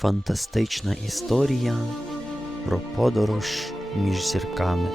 Фантастична історія про подорож між зірками.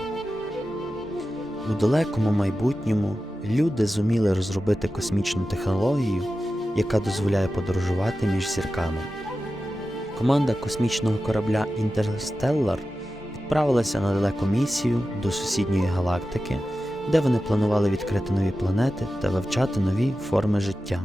У далекому майбутньому люди зуміли розробити космічну технологію, яка дозволяє подорожувати між зірками. Команда космічного корабля Interstellar відправилася на далеку місію до сусідньої галактики, де вони планували відкрити нові планети та вивчати нові форми життя.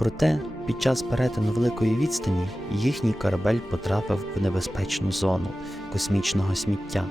Проте під час перетину великої відстані їхній корабель потрапив в небезпечну зону космічного сміття,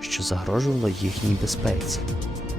що загрожувало їхній безпеці.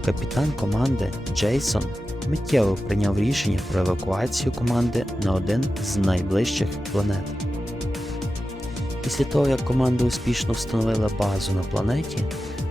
Капітан команди Джейсон миттєво прийняв рішення про евакуацію команди на один з найближчих планет. Після того, як команда успішно встановила базу на планеті,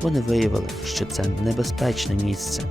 вони виявили, що це небезпечне місце,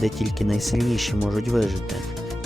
де тільки найсильніші можуть вижити.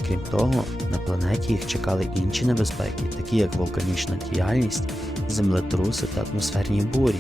Крім того, на планеті їх чекали інші небезпеки, такі як вулканічна діяльність, землетруси та атмосферні бурі.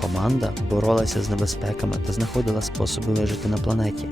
Команда боролася з небезпеками та знаходила способи вижити на планеті,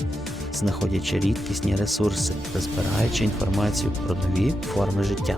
знаходячи рідкісні ресурси та збираючи інформацію про нові форми життя.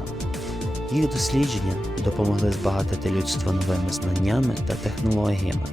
Їх дослідження допомогли збагатити людство новими знаннями та технологіями.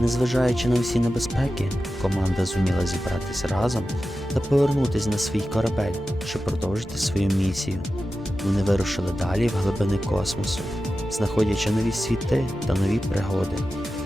Незважаючи на всі небезпеки, команда зуміла зібратися разом та повернутися на свій корабель, щоб продовжити свою місію. Вони вирушили далі в глибини космосу, знаходячи нові світи та нові пригоди.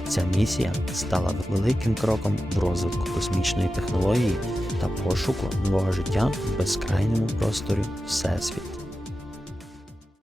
Ця місія стала великим кроком в розвитку космічної технології та пошуку нового життя в безкрайньому просторі Всесвіт.